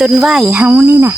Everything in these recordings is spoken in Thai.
ต้นไหวเฮานี่น่ะ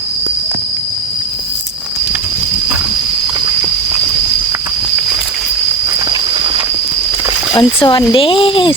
ออนซอนเด้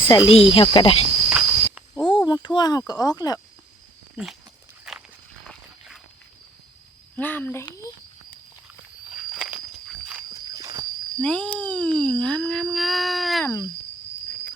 สลีเฮาก็ได้โอ้มักทั่วเฮาก็ออกแล้วนี่งามเด้นี่งามงามงาม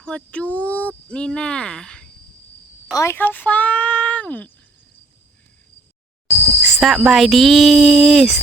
หัวจูบนี่น่ะอ้อยข้าวฟัง สบายดี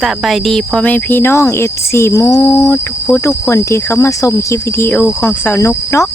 สบายดีพ่อแม่พี่น้องเอฟซีมูทุกผู้ทุกคนที่เขามาชมคลิปวิดีโอของสาวนกเนาะ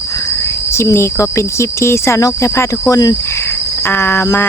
คลิปนี้ก็เป็นคลิปที่สาวนกจะพาทุกคนอ่ามา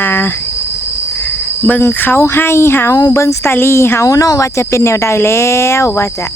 เบิ่งเขาให้เฮาเบิ่งสตาลีเฮาเนาะว่าจะเป็นแนวใดแล้วว่าจะ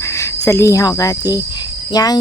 สตาลีเฮาก็จิยัง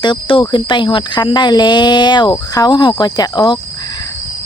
เติบโตขึ้นไปหอดคันได้แล้ว เขาเฮาก็จะออก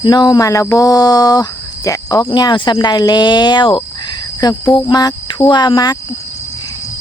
โนมาและบ่ จะออกยาวซำได้แล้ว เครื่องปลูกมักทั่วมัก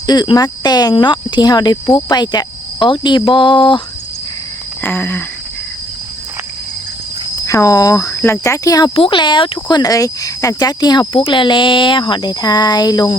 อึมักแตงเนาะที่เฮาได้ปลูกไปจะออกดีบอ่าเฮาหลังจากที่เฮาปลูกแล้วทุกคนเอ่ยหลังจากที่เฮาปลูกแล้วแล้วเฮาได้ทายลง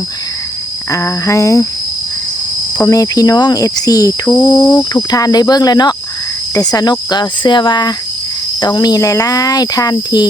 อ่าให้พ่อแม่พี่น้อง FC ทุกทุกท่านได้เบิ่งแล้วเนาะแต่สนุกก็เชื่อว่าต้องมีหลายๆท่านที่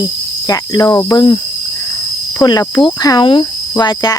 จะรอเบิงผลละปลูกเฮาว่าจะ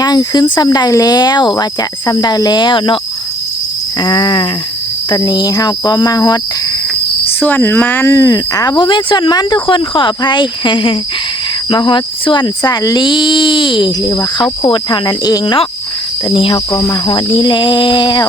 ย่างขึ้นซ้ำใดแล้ว ว่าจะซ้ำใดแล้วเนาะอ่าตอนนี้เฮาก็มาฮอดส่วนมันอ่าบ่เป็นส่วนมันทุกคนขออภัยมาฮอดส่วนสาลีหรือว่าข้าวโพดเท่านั้นเองเนาะตอนนี้เราก็มาฮอดนี้แล้ว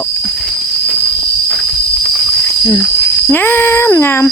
งามงาม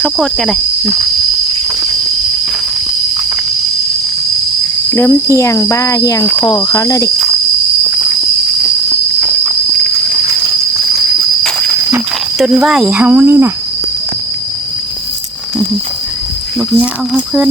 ข้าวโพดก็ได้อืม เริ่มเทียงบ้าเทียงคอเขาแล้วดิอืมต้นไหวเฮานี่น่ะลูกเนี้ยเอาให้เพื่อน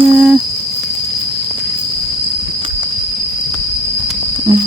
อืม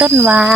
ต้นไว้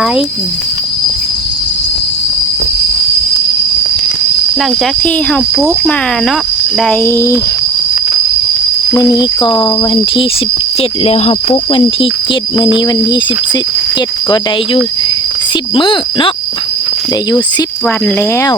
หลังจากที่เฮาปลูกมาเนาะได้ มื้อนี้ก็วันที่สิบเจ็ดแล้วเฮาปลูกวันที่เจ็ดมื้อนี้วันที่สิบเจ็ดก็ได้อยู่สิบมื้อเนาะได้อยู่สิบวันแล้ว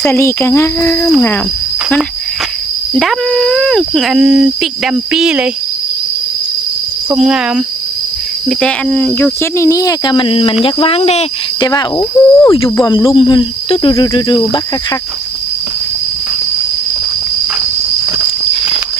สลีก็งามงามนะดำอันปิกดำปีเลยผมงามมีแต่อันอยู่เคสนี่นี่ก็มันมันยักว่างเด้แต่ว่าโอ้อยู่บ่อมลุ่มมันดูดูดูดูดูบักคัก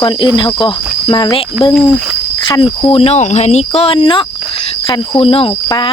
ก่อนอื่นเขาก็มาแวะเบิ้งคันคูน้องฮันนี้ก่อนเนาะคันคูน้องป้า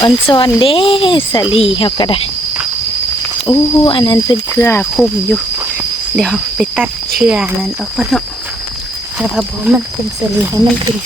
ออนซอนเด้สลีเฮาก็ได้อู้อันนั้นเป็นเครือคุมอยู่ เดี๋ยวไปตัดเชือนั้นออกก่อนเนาะแล้วพอบอกมันเป็นสลีให้มันเป็น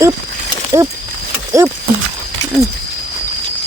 อึบอึบ อึบ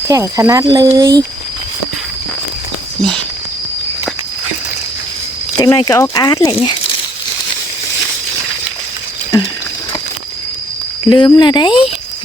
แข็งขนาดเลยนี่จากหน่อยก็ออกอาร์ตเลยเนี่ยลืมและได้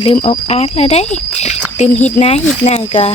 ลืมออกอาร์ตและได้ลืมฮิตนะฮิตนางก็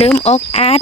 ลืมออกอาร์ต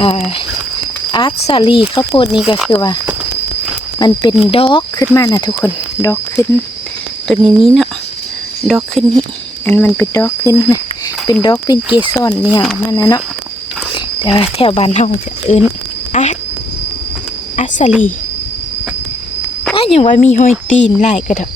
อ่าอาร์ตสาลีข้าวโพดนี่ก็คือว่า มันเป็นดอกขึ้นมานะทุกคน ดอกขึ้น ตัวนี้นี้เนาะ ดอกขึ้นนี่ อันมันเป็นดอกขึ้นนะ เป็นดอกเป็นเกสรเนี่ยออกมานะเนาะ แต่ว่าแถวบ้านเราจะเอิ้นอาร์ตอัสลีอะยังว่ามีหอยตีนหลายกระดอก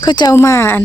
เขาเจ้ามาอัน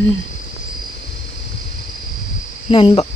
นั่นบอก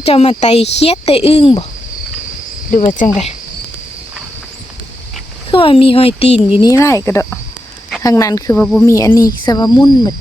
เขาจะมาไตเคียดไตอึ้งบ่ดูว่าจังไรคือว่ามีหอยตีนอยู่นี่ไรกระดกทางนั้นคือว่าบ่มีอันนี้สวามุ่นหมด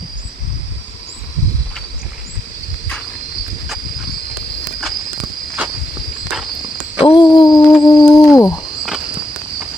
โอ้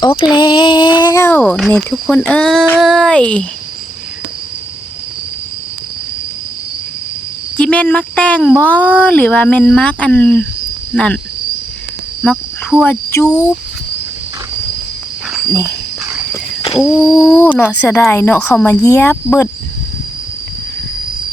อกแล้วเนี่ยทุกคนเอ้ย จิเมนมักแตงบ่หรือว่าเมนมักอันนั่นมักทั่วจูบนี่โอ้เนาะเสียดายเนาะเขามาเยียบเบิด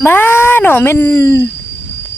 บ้าเนาะเมน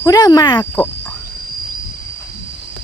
ผู้ได้มากก็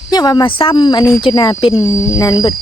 เนี่ยว่ามาซ้ำอันนี้จนน่าเป็นนั่นเบิด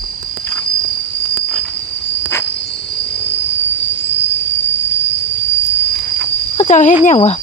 เขาจ้าเฮ็ดยังวะ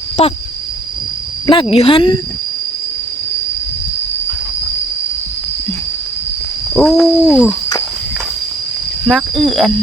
ลักอยู่หันโอ้มักเอื้อน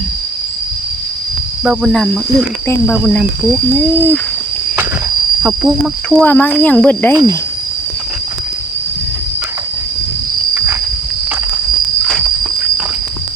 บาบุนำมักเอื้อมักแต่งบาบุนำปลูกนี่เขาปลูกมักทั่วมักอย่างเบิดได้นี่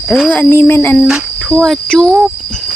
เออ อันนี้แม่นอันมักทั่วจูบ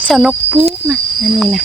สาวนกปลูกนะอันนี้นะ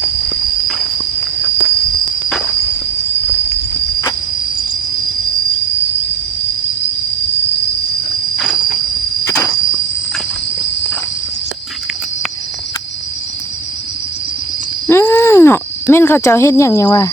อืมเนาะ แม่นเขาเจ้าเฮ็ดหยังหยังว่า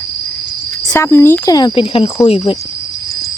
ซ้ำนี้จะนเป็นคันคุยเบิด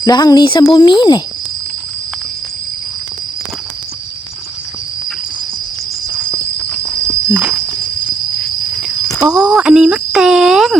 แล้วหังนี้ซะบ่มีเลยอืมโอ้อันนี้มักแตง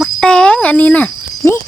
มักแตงอันนี้น่ะ นี่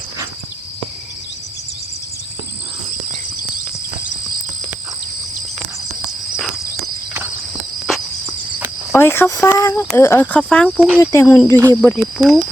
อ้อยข้าวฟ่าง เอออ้อขาฟ่างปลูกอยู่แต่หุ่นอยู่ที่บริปลูก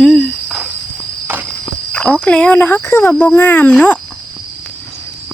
อืมออกแล้วแล้วก็คือว่าบ่งามเนาะ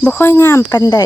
บ่ค่อยงามปานใด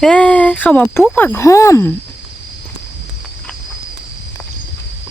เฮ้เขามาปลูกผักหอม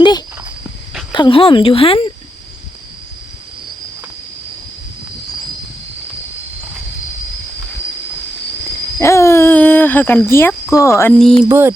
ดิผักหอมอยู่หัน เออ หากันเย็บก็อันนี้เบิด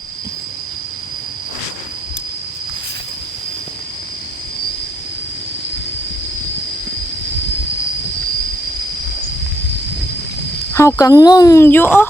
เฮาก็งงอยู่อ๊ะ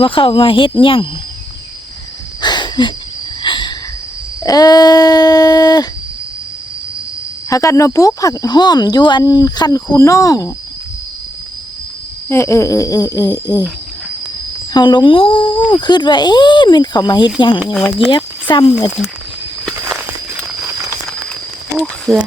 ว่าเขามาเฮ็ดหยังเออหากันมาปลูกผักหอมอยู่อันคันคูน้อง เออเออเออเออเออเออเฮาลงงงคิดว่าเอ๊ะมันเขามาเฮ็ดหยังเนี่ยว่าเย็บซ้ำว่าจังโอ้เคือ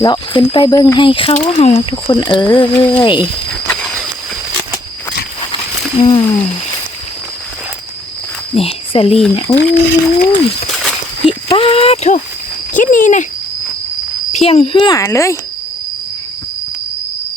เลาะขึ้นไปเบิ่งให้เขาเฮาทุกคนเอ้ย อืมนี่สลีเนี่ยโอ้ย ป้าโถคิดนี้นะเพียงหัวเลย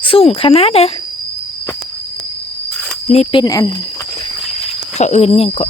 สูงขนาดเด้อนี่เป็นอันเขาเอื่นยังก็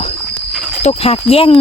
ตกหักแย่ง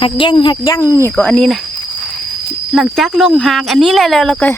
หักแย่งหักยั่งนี่ก็อันนี้นะหลังจากลงหักอันนี้แล้วแล้วเราก็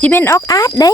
จะเป็นออกอาร์ตเด้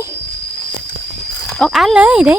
ออกอาร์ตเลยเด้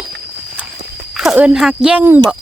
เขาเอื่นหักแย่งบ่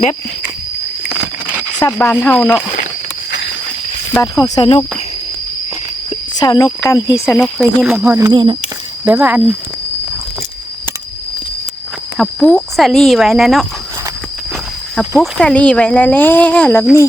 แบบ สับบานเฮาเนาะบานของสาวนกสาวนกตามที่สาวนกเคยเห็นลำพอลำเมียเนาะแบบว่าอันเอาปลูกสาลีไว้นะเนาะเอาปลูกสาลีไว้แล้วแล้วแล้วนี่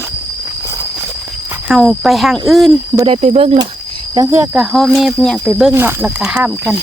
เฮาไปทางอื่นบ่ได้ไปเบิ่งหรอกบางเทื่อก็พ่อแม่อยากไปเบิ่งเนาะแล้วก็ห้ามกัน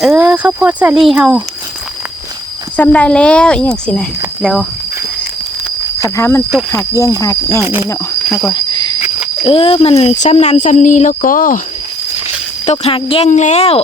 เออข้าวโพดสาลีเฮาซำได้แล้วอีหยังสินะแล้ว คันท้ามันตกหักแย่งหักอย่างนี้เนาะแล้วก็เออ มันซ้ำนันซ้ำนี้แล้วก็ ตกหักแย่งแล้ว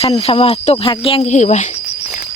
คันคำว่า ตกหักแย่งก็คือว่า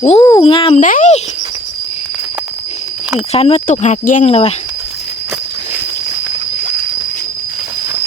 อู้งามได้คันว่าตกหักแย่งแล้ววะ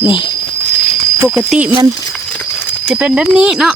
นี่ ปกติมัน จะเป็นแบบนี้เนาะ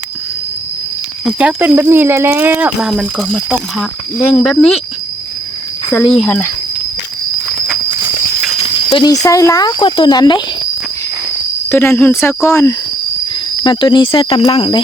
มันจะเป็นแบบนี้แล้วแล้วมามันก็มาตกหักเล่งแบบนี้ ซชอรี่ฮะนะตัวนี้ไส้ล้ากว่าตัวนั้นได้ ตัวนั้นหุ่นสะก้อน มาตัวนี้ไส้ตำลังได้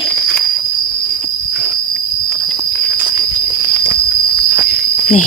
นี่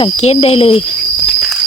สังเกตได้เลย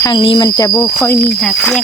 ทางนี้มันจะโบค่อยมีหักแยก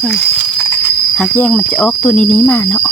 หักแยกมันจะออกตัวนี้นี้มาเนาะ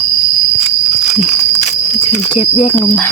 นี่จะมีเก็บแยกลงมา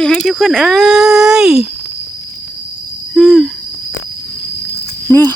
ใจให้ทุกคนเอ้ยนี่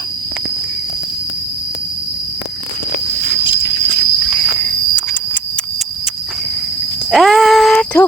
เอ้อทุ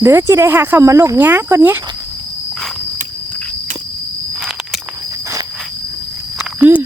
เดี๋ยวจีได้หาคำมาลกย้าก่อนเนี้ยอืม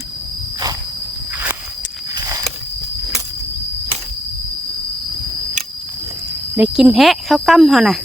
ได้กินแฮะข้าวกั้มเขาน่ะ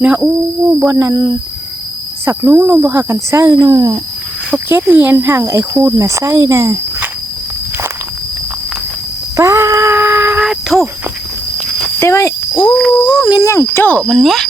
เนาะอู้บนนั้นสักลุงลงบ่หากันไส้เนาะพวกเก็ดนี่อันห่างไอ้คูดน่ะไส้น่ะป้าโถแต่ว่าอู้มันยังโจมันเนี้ย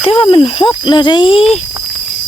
แต่ว่ามันหกแล้วด้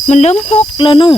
มันเริ่มหกแล้วนู่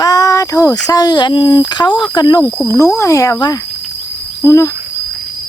ป้าโถใส่อันเขากันลงขุมลุ้งอะไรอะวะนู่นเนาะ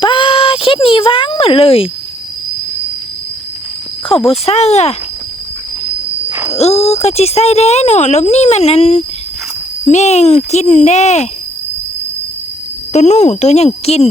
ป้าคิดนี้ว่างหมดเลย เขาบอใส่อะเออก็จิใส่ได้เนาะแล้วนี่มันอันแมงกินได้ ตัวหนูตัวยังกิน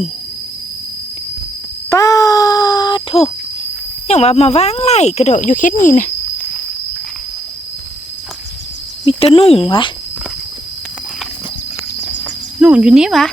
ป้าโถอย่างว่ามาว่างไหลกระโดดอยู่คิดนี่นะมีตัวหนูวะ หนูอยู่นี่วะ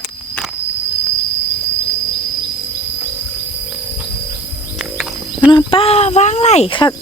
นะป้าวางไหลครับ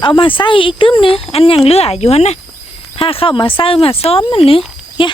เอามาใส่อีกตึ้มนื้ออันยังเหลืออยู่หั่นะถ้าเข้ามาใส่มาซ้อมมันเนื้อเนี่ย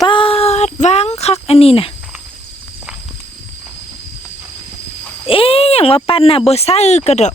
ป้าดวางคักอันนี้นะเอ๊ะอย่างว่าปันน่ะบ่ใส่กระดอก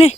นี่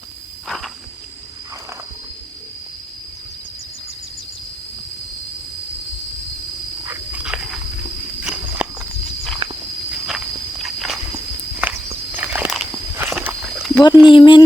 บทนี้มัน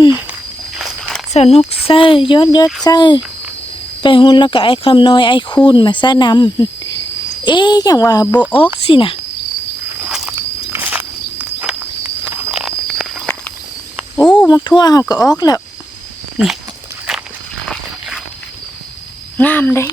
สนุกเซอร์ยอดยอดเซอร์ไปหุ่นแล้วก็ไอ้คำน้อยไอ้คูณมาซะนำเอ๊ะอย่างว่าโบออกสินะโอ้มักทั่วเขาก็ออกแล้วนี่งามเด้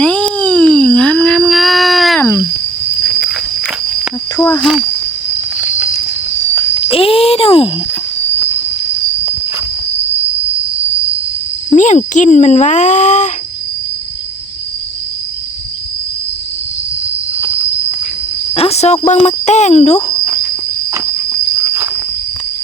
นี่งามงามงามมักทั่วเขา เอ๊ะดอกเมี่ยงกินมันว่าเอาซอกเบิงมักแต้งดู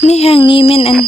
นี่หางนี้แม่นอัน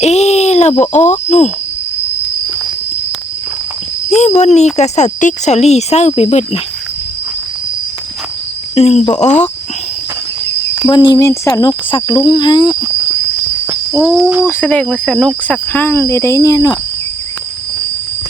เอ๊เราบ่ออกหนูนี่บนนี้ก็สาวติ๊กสาลี่เศร้าไปเบิดนะหนึ่งบ่ออก บนนี้เป็นสนุกสักลุงฮะโอ้แสดงว่าสนุกสักห้างได้ได้เนี่ยเนาะ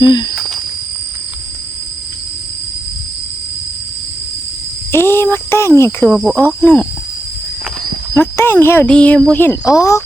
อืมเอ๊ะมักแต่งเนี่ยคือว่าบ่ออกเนาะมักแต่งแฮวดีบ่เห็นออก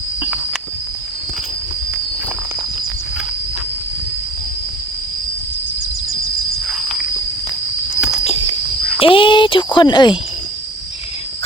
เอ๊ะทุกคนเอ่ย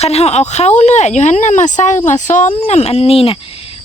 คันเฮาเอาเข้าเลือดอยู่หันน่ะมาใส่มาซ้อมนำอันนี้น่ะ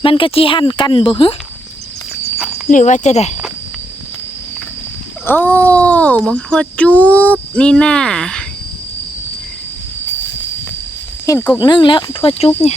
มันก็จิหันกันบ่ฮึหรือว่าจะได้โอ้บังหัวจูบนี่น่ะเห็นกกนึ่งแล้วทั่วจุบเนี่ย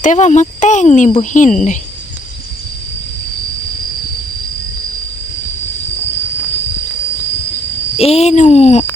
แต่ว่ามักแต่งนี่บ่เห็นเลยเอ๊ะหนูอู้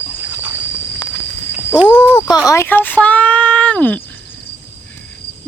ก็อ้อยข้าวฟ่าง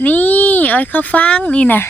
นี่อ้อยข้าวฟ่างนี่นะ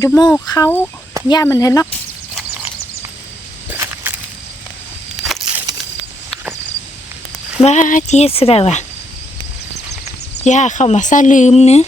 ยุโมเขาย่ามันเห็นเนาะว่าเจี๊ยสดาวะย่าเข้ามาซาลืมเนื้อ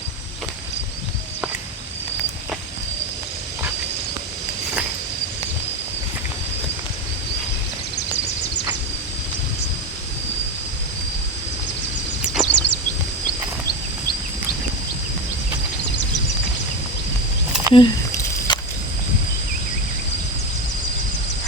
ห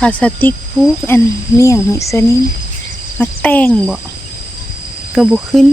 าสติกปลูกอันเมี่ยงนี่ซะนี่นมักแตงบ่ก็บ่ขึ้น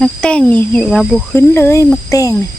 มักแตงนี่ถือว่าบ่ขึ้นเลยมักแตงน่ะ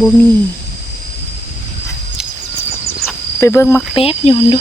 บ่มี ไปเบิ่งมักแป๊บอยู่นดู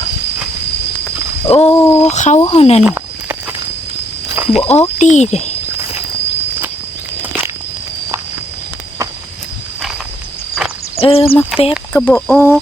โอ้ เขาเฮานั่นบ่ออกดีเด้ เออ มักแป๊บก็บ่ออก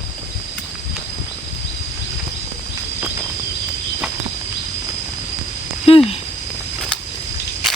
หึ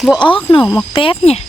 บออกเนาะมักแป๊บเนี่ย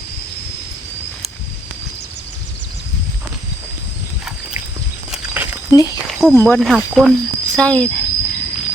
นี่ปุ่มบนหาก้นใส่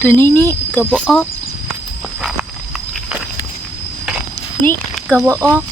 ตัวนี้นี่กระบออกนี่กระบออก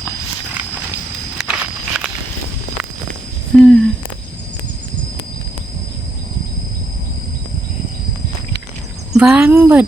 วางเบิด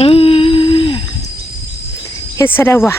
อืมเฮ็ดซะได้วะ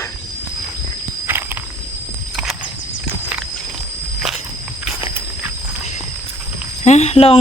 ฮะลอง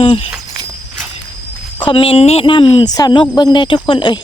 คอมเมนต์แนะนำสาวนกเบิ่งได้ทุกคนเอ่ย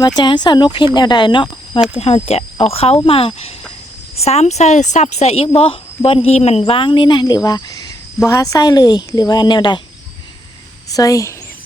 ว่าจะให้สาวนกเฮ็ดแนวใดเนาะว่าจะเราจะเอาเขามาซ้ำใส่ซับใส่อีกบ่บนที่มันว่างนี่นะหรือว่าบ่หาใส่เลยหรือว่าแนวใดซอย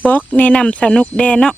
บอกแนะนำสาวนกแดเนาะ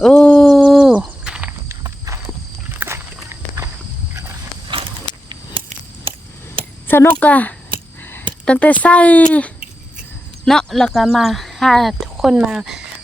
โอ้สนุกอะตั้งแต่ใส่เนาะแล้วก็มาหาทุกคนมา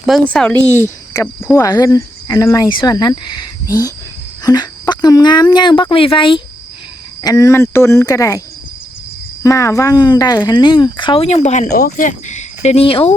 เบิ้งเสาลี กับหัวขึ้นอนามัยส่วนนั้น นี่เอานะปักงามๆย่างปักไวๆอันมันตุนก็ได้มาวังได้หันหนึงเขายังบ่หันออกเลยเดี๋ยวนี้โอ้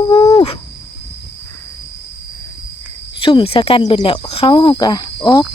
ซุ่มสกันเบิดแล้ว เขาเฮาก็ออก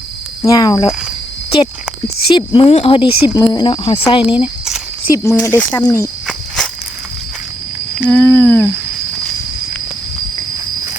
ยาวแล้วเจ็ดสิบมือพอดีสิบมือเนาะเฮาใส่นี่นะสิบมือได้ซ้ำนี่อืม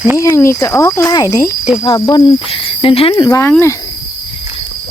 นี่ทางนี้ก็ออกหลายเด้เดี๋ยวพาบนนั่นหันวางน่ะ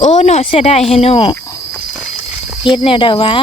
โอ้เนาะเสียดายให้เนาะเฮ็ดแนวใดวะ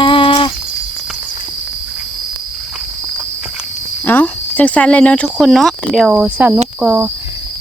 เอาจังสันเลยเนาะทุกคนเนาะเดี๋ยวสาวนุกก็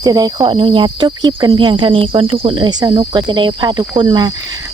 จะได้ขออนุญาตจบคลิปกันเพียงเท่านี้ก่อนทุกคนเอ่ยสนุกก็จะได้พาทุกคนมา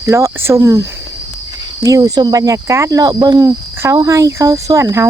เลาะชมวิวชมบรรยากาศเลาะเบิงเขาให้เขาส่วนเฮา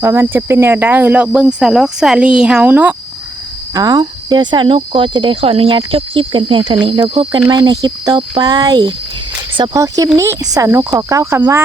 ว่ามันจะเป็นแนวใดเลาะเบิงสาลอกสาลีเฮาเนาะ เอาเดี๋ยวสานุกก็จะได้ขออนุญาตจบคลิปกันเพียงเท่านี้เราพบกันใหม่ในคลิปต่อไปเฉพาะคลิปนี้สานุกขอเกล่าคำว่า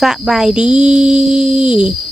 สบายดี